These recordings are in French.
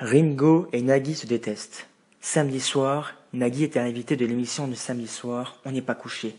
Ringo et Nagui se détestent. Samedi soir, Nagui était invité de l'émission de samedi soir On n'est pas couché.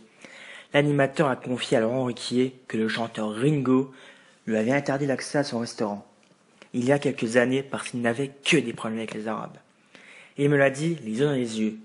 L'animateur a confié à Laurent Ruquier que le chanteur Ringo lui avait interdit l'accès à son restaurant. Il y a quelques années parce qu'il n'avait que des problèmes avec les Arabes. Il me l'a dit les yeux dans les yeux.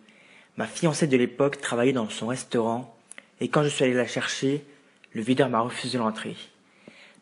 Ma fiancée de l'époque travaillait dans son restaurant et quand je suis allé la chercher, le videur m'a refusé l'entrée.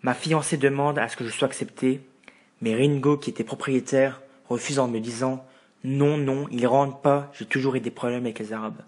Ma fiancée demande à ce que je sois accepté, mais Ringo, qui était propriétaire, refuse en me disant Non, non, il rentre pas, j'ai toujours eu des problèmes avec les Arabes.